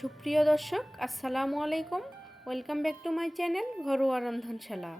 সুপ্রিয় দর্শক, আসসালামু আলাইকুম। Welcome back to my channel ঘরোয়া রন্ধনশালা।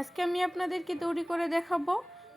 আজকে আমি আপনাদেরকে তৈরি করে দেখাবো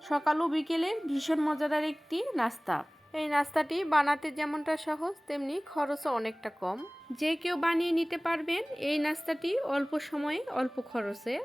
সকাল ও বিকেলের ভীষণ মজাদার একটি নাস্তা। এই নাস্তাটি বানাতে যেমনটা সহজ, তেমনি খরচও অনেকটা কম। যে কেউ বানিয়ে নিতে পারবেন, এই নাস্তাটি অল্প সময়ে অল্প খরচে।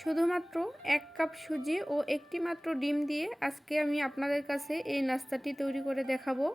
শুধুমাত্র এক কাপ সুজি ও একটি মাত্র ডিম দিয়ে আজকে আমি আপনাদের কাছে এই নাস্তাটি তৈরি করে দেখাবো।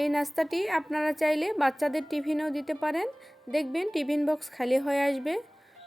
এই নাস্তাটি আপনারা চাইলে বাচ্চাদের টিফিনেও দিতে পারেন। দেখবেন টিফিন বক্স খালি হয়ে আসবে।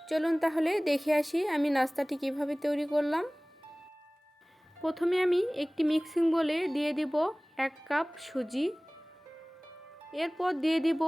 চলুন তাহলে দেখে আসি আমি নাস্তাটি কীভাবে তৈরি করলাম। প্রথমে আমি একটি মিক্সিং বলে দিয়ে দিব এক কাপ সুজি। এরপর দিয়ে দিব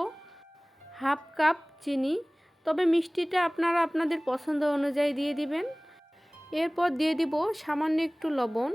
হাফ কাপ চিনি। তবে মিষ্টিটা আপনারা আপনাদের পছন্দ অনুযায়ী দিয়ে দিবেন। এরপর দিয়ে দিব সামান্য একটু লবণ।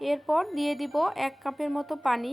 এরপর দিয়ে দিব এক কাপের মতো পানি।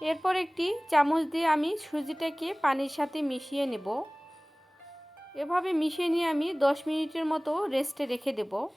এরপর একটি চামচ দিয়ে আমি সুজিটাকে পানির সাথে মিশিয়ে নেব। এভাবে মিশিয়ে নিয়ে আমি 10 মিনিটের মতো রেস্টে রেখে দেব।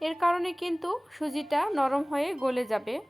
এর কারণে কিন্তু সুজিটা নরম হয়ে গলে যাবে।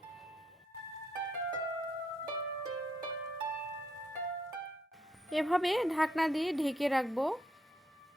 এভাবে ঢাকনা দিয়ে ঢেকে রাখব।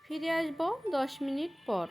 ফিরে আসব দশ মিনিট পর।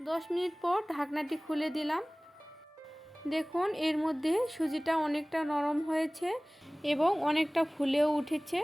দশ মিনিট পর ঢাকনাটি খুলে দিলাম। দেখুন, এর মধ্যে সুজিটা অনেকটা নরম হয়েছে এবং অনেকটা ফুলেও উঠেছে।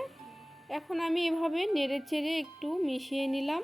এখন আমি এভাবে নেড়ে চেড়ে একটু মিশিয়ে নিলাম।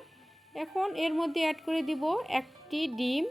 এখন এর মধ্যে অ্যাড করে দিব একটি ডিম।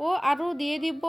ও আরও দিয়ে দিব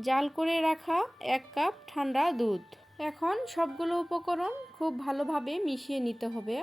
জাল করে রাখা এক কাপ ঠান্ডা দুধ। এখন সবগুলো উপকরণ খুব ভালোভাবে মিশিয়ে নিতে হবে।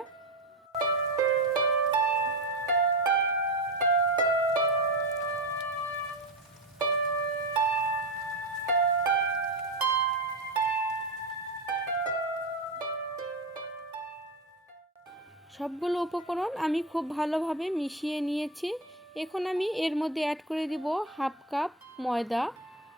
সবগুলো উপকরণ আমি খুব ভালোভাবে মিশিয়ে নিয়েছি। এখন আমি এর মধ্যে অ্যাড করে দিব হাফ কাপ ময়দা।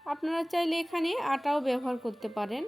আপনারা চাইলে এখানে আটাও ব্যবহার করতে পারেন।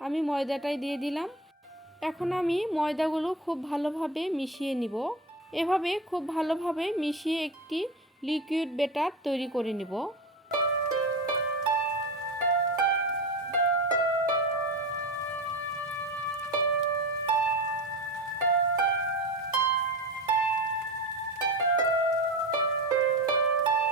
আমি ময়দাটাই দিয়ে দিলাম। এখন আমি ময়দাগুলো খুব ভালোভাবে মিশিয়ে নিব। এভাবে খুব ভালোভাবে মিশিয়ে একটি লিকুইড বেটার তৈরি করে নিব।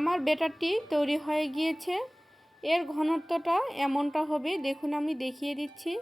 আমার বেটারটি তৈরি হয়ে গিয়েছে। এর ঘনত্বটা এমনটা হবে, দেখুন আমি দেখিয়ে দিচ্ছি।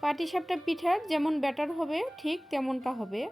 পাটিসাপটা পিঠার যেমন ব্যাটার হবে, ঠিক তেমনটা হবে।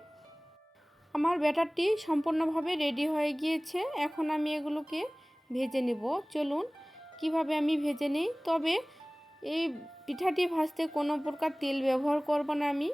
আমার ব্যাটারটি সম্পূর্ণভাবে রেডি হয়ে গিয়েছে। এখন আমি এগুলোকে ভেজে নেব। চলুন, কীভাবে আমি ভেজে নেই? তবে এই পিঠাটি ভাজতে কোনো প্রকার তেল ব্যবহার করব না আমি।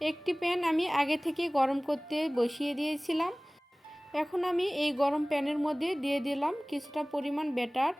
একটি প্যান আমি আগে থেকে গরম করতে বসিয়ে দিয়েছিলাম। এখন আমি এই গরম প্যানের মধ্যে দিয়ে দিলাম কিছুটা পরিমাণ ব্যাটার।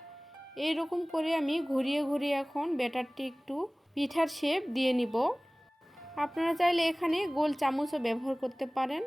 এই রকম করে আমি ঘুরিয়ে ঘুরিয়ে এখন ব্যাটারটি একটু পিঠার শেপ দিয়ে নিব। আপনারা চাইলে এখানে গোল চামচও ব্যবহার করতে পারেন।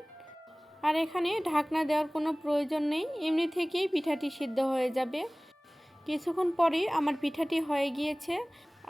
আর এখানে ঢাকনা দেওয়ার কোনো প্রয়োজন নেই, এমনি থেকেই পিঠাটি সিদ্ধ হয়ে যাবে। কিছুক্ষণ পরেই আমার পিঠাটি হয়ে গিয়েছে,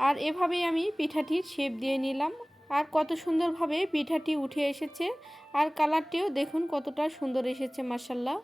আর এভাবেই আমি পিঠাটির শেপ দিয়ে নিলাম। আর কত সুন্দরভাবে পিঠাটি উঠে এসেছে আর কালারটিও দেখুন কতটা সুন্দর এসেছে মাসাল্লাহ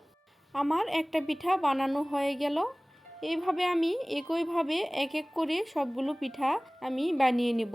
আমার একটা পিঠা বানানো হয়ে গেল। এইভাবে আমি একইভাবে এক এক করে সবগুলো পিঠা আমি বানিয়ে নেব।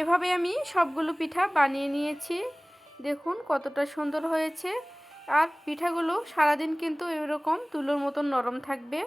এভাবে আমি সবগুলো পিঠা বানিয়ে নিয়েছি। দেখুন কতটা সুন্দর হয়েছে। আর পিঠাগুলো সারাদিন কিন্তু এরকম তুলোর মতন নরম থাকবে।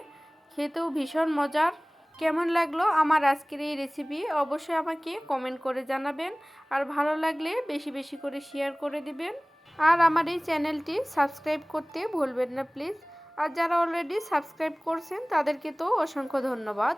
খেতেও ভীষণ মজার। কেমন লাগল আমার আজকের এই রেসিপি অবশ্যই আমাকে কমেন্ট করে জানাবেন। আর ভালো লাগলে বেশি বেশি করে শেয়ার করে দিবেন। আর আমার এই চ্যানেলটি সাবস্ক্রাইব করতে ভুলবেন না প্লিজ আর যারা অলরেডি সাবস্ক্রাইব করছেন তাদেরকে তো অসংখ্য ধন্যবাদ।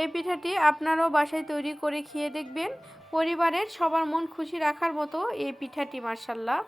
এই পিঠাটি আপনারাও বাসায় তৈরি করে খেয়ে দেখবেন। পরিবারের সবার মন খুশি রাখার মতো এই পিঠাটি মার্শাল্লাহ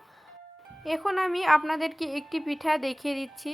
এখন আমি আপনাদেরকে একটি পিঠা দেখিয়ে দিচ্ছি।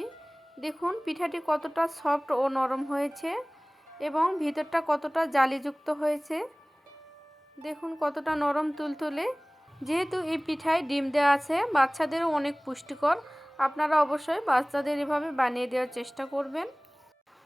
দেখুন, পিঠাটি কতটা সফট ও নরম হয়েছে এবং ভিতরটা কতটা জালিযুক্ত হয়েছে। দেখুন, কতটা নরম তুলতুলে। যেহেতু এই পিঠায় ডিম দেওয়া আছে, বাচ্চাদেরও অনেক পুষ্টিকর। আপনারা অবশ্যই বাচ্চাদের এভাবে বানিয়ে দেওয়ার চেষ্টা করবেন।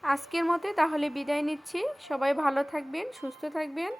আজকের মতে তাহলে বিদায় নিচ্ছি। সবাই ভালো থাকবেন, সুস্থ থাকবেন।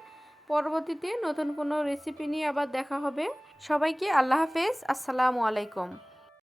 পরবর্তীতে নতুন কোনো রেসিপি নিয়ে আবার দেখা হবে। সবাইকে আল্লাহ হাফেজ। আসসালামু আলাইকুম।